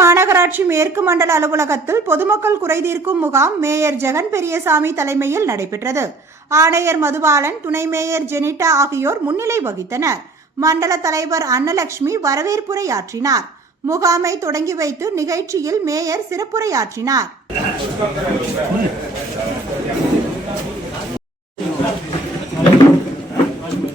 மாநகராட்சி மேற்கு மண்டல அலுவலகத்தில் பொதுமக்கள் குறைதீர்க்கும் முகாம் மேயர் ஜெகன் பெரியசாமி தலைமையில் நடைபெற்றது. ஆணையர் மதுபாலன் துணை மேயர் ஜெனிட்டா ஆகியோர் முன்னிலை வகித்தனர். மண்டல தலைவர் அன்னலட்சுமி வரவேற்புரையாற்றினார். முகாமை தொடங்கி வைத்து நிகழ்ச்சியில் மேயர் சிறப்புரையாற்றினார்.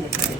இதுனா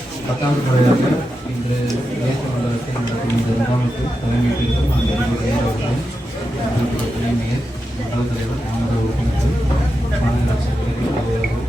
வாங்க பத்தாவது முறையாக இன்று தேச மண்டலத்தில் நடக்கும் இந்த முகாமுக்கு தலைமையிட்டிருக்கும் அந்த மேயர் அவர்கள் துணை மேயர் மண்டல தலைவர் மாநகர உறுப்பினர்கள் மாநகராட்சி தலைவர் தலைவர்கள்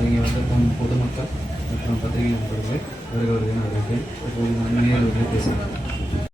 இங்கே வந்திருக்கும் பொதுமக்கள் மற்றும் பத்திரிகை நண்பர்கள் வருகிறவர்களின் வரவேற்பை இப்போது மேயர் அவர்கள்